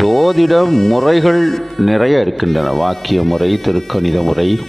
ஜோதிட முறைகள் நிறைய இருக்கின்றன. வாக்கிய முறை திருக்கணித முறை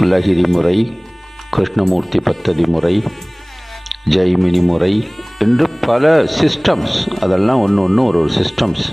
லகிரி முறை கிருஷ்ணமூர்த்தி பத்ததி முறை ஜெய்மினி முறை என்று பல சிஸ்டம்ஸ் அதெல்லாம் ஒன்று ஒன்று ஒரு ஒரு சிஸ்டம்ஸ்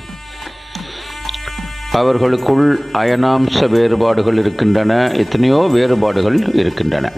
அவர்களுக்குள் அயனாம்ச வேறுபாடுகள் இருக்கின்றன. எத்தனையோ வேறுபாடுகள் இருக்கின்றன.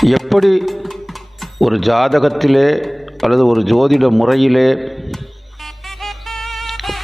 எப்படி ஒரு ஜாதகத்திலே அல்லது ஒரு ஜோதிட முறையிலே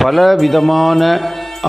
பல விதமான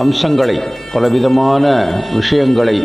அம்சங்களை பல விதமான விஷயங்களை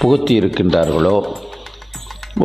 புகுத்தி இருக்கின்றார்களோ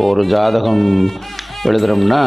ஒரு ஜாதகம் எழுதுகிறோம்னா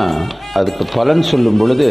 அதுக்கு பலன் சொல்லும் பொழுது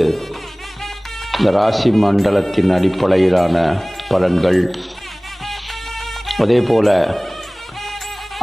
இந்த ராசி மண்டலத்தின் அடிப்படையிலான பலன்கள். அதே போல்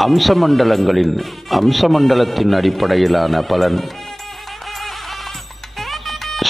அம்சமண்டலங்களின் அம்சமண்டலத்தின் அடிப்படையிலான பலன்.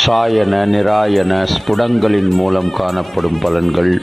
சாயன நிராயன ஸ்புடங்களின் மூலம் காணப்படும் பலன்கள்.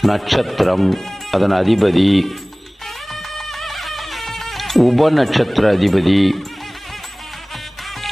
நட்சத்திரம் அதன் அதிபதி. உப நட்சத்திர அதிபதி.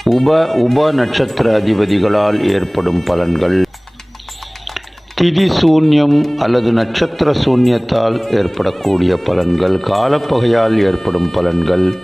உப உப நட்சத்திர அதிபதிகளால் ஏற்படும் பலன்கள். திதி சூன்யம் அல்லது நட்சத்திர சூன்யத்தால் ஏற்படக்கூடிய பலன்கள். காலப்பகையால் ஏற்படும் பலன்கள்.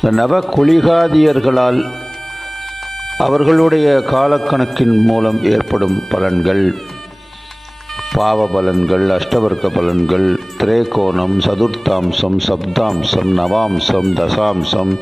நவ குளிகாதியர்களால் அவர்களுடைய காலக்கணக்கின் மூலம் ஏற்படும் பலன்கள் பாவ பலன்கள் அஷ்டவர்க்க பலன்கள் திரேகோணம் சதுர்த்தாம்சம் சப்தாம்சம் நவாம்சம் தசாம்சம்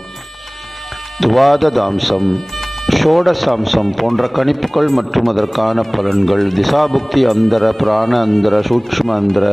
துவாததாம்சம் ஷோடசாம்சம் போன்ற கணிப்புகள் மற்றும் அதற்கான பலன்கள் திசாபுக்தி அந்தர பிராண அந்தர சூக்ஷ்ம அந்தர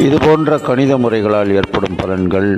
இது போன்ற கணித முறைகளால் ஏற்படும் பலன்கள்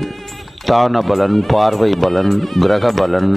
ஸ்தான பலன் பார்வை பலன் கிரக பலன்.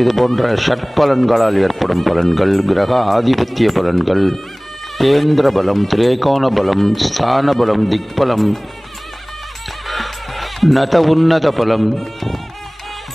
இது போன்ற ஷட்பலன்களால் ஏற்படும் பலன்கள் கிரக ஆதிபத்திய பலன்கள். கேந்திர பலம் திரேகோண பலம் ஸ்தான பலம் திக்பலம். நத உன்னத பலம்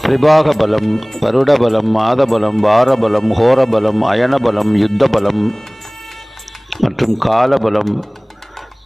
திரிபாக பலம் வருட பலம் மாத பலம் வார பலம் ஹோர பலம் அயன பலம் யுத்த பலம் மற்றும் கால பலம்.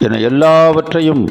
என எல்லாவற்றையும்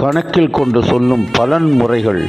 கணக்கில் கொண்டு சொல்லும் பலன் முறைகள்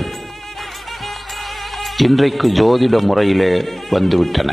இன்றைக்கு ஜோதிட முறையிலே வந்துவிட்டன.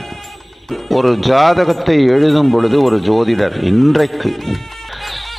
ஒரு ஜாதகத்தை எழுதும் பொழுது ஒரு ஜோதிடர் இன்றைக்கு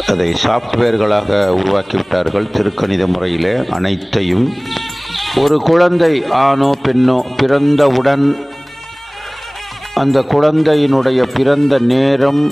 அதை சாஃப்ட்வேர்களாக உருவாக்கிவிட்டார்கள் திருக்கணித முறையிலே அனைத்தையும். ஒரு குழந்தை ஆணோ பெண்ணோ பிறந்தவுடன் அந்த குழந்தையினுடைய பிறந்த நேரம்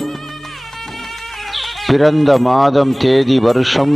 பிறந்த மாதம் தேதி வருஷம்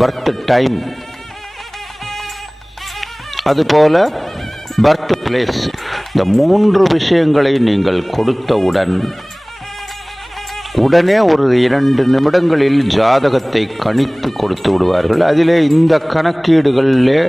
பர்த் டைம் அதுபோல பர்த் பிளேஸ் இந்த மூன்று விஷயங்களை நீங்கள் கொடுத்தவுடன் உடனே ஒரு இரண்டு நிமிடங்களில் ஜாதகத்தை கணித்து கொடுத்து விடுவார்கள். அதிலே இந்த கணக்கீடுகளிலே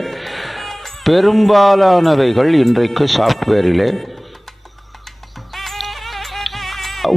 பெரும்பாலானவைகள் இன்றைக்கு சாஃப்ட்வேரிலே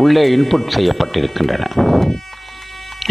உள்ளே இன்புட் செய்யப்பட்டிருக்கின்றன.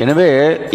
எனவே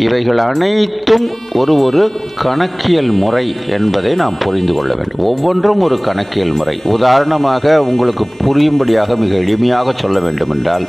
இவைகள் அனைத்தும் ஒரு ஒரு கணக்கியல் முறை என்பதை நாம் புரிந்து கொள்ள வேண்டும். ஒவ்வொன்றும் ஒரு கணக்கியல் முறை. உதாரணமாக உங்களுக்கு புரியும்படியாக மிக எளிமையாக சொல்ல வேண்டுமென்றால்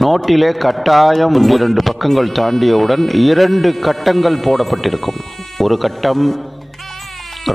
நோட்டிலே கட்டாயம் இரண்டு பக்கங்கள் தாண்டியவுடன் இரண்டு கட்டங்கள் போடப்பட்டிருக்கும். ஒரு கட்டம்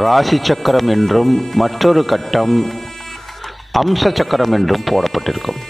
ராசி சக்கரம் என்றும் மற்றொரு கட்டம் அம்ச சக்கரம் என்றும் போடப்பட்டிருக்கும்.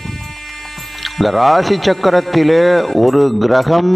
இந்த ராசி சக்கரத்திலே ஒரு கிரகம்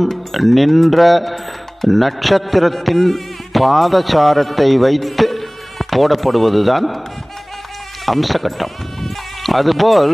நின்ற நட்சத்திரத்தின் பாதசாரத்தை வைத்து போடப்படுவதுதான் அம்சகட்டம். அதுபோல்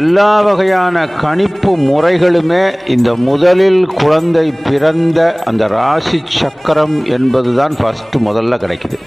எல்லா வகையான கணிப்பு முறைகளுமே இந்த முதலில் குழந்தை பிறந்த அந்த ராசி சக்கரம் என்பது தான் ஃபஸ்ட்டு முதல்ல கிடைக்குது.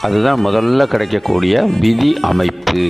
அதுதான் முதல்ல கிடைக்கக்கூடிய விதி அமைப்பு.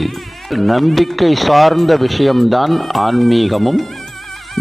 நம்பிக்கை சார்ந்த விஷயம்தான் ஆன்மீகமும்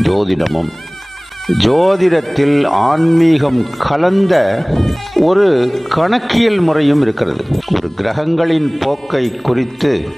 ஜோதிடமும். ஜோதிடத்தில் ஆன்மீகம் கலந்த ஒரு கணக்கியல் முறையும் இருக்கிறது. ஒரு கிரகங்களின் போக்கை குறித்து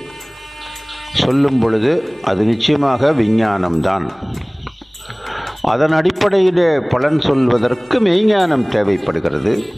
சொல்லும் பொழுது அது நிச்சயமாக விஞ்ஞானம்தான். அதன் அடிப்படையிலே பலன் சொல்வதற்கு மெய்ஞானம் தேவைப்படுகிறது.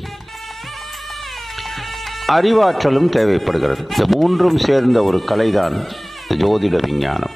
அறிவாற்றலும் தேவைப்படுகிறது. இந்த மூன்றும் சேர்ந்த ஒரு கலைதான் ஜோதிட விஞ்ஞானம்.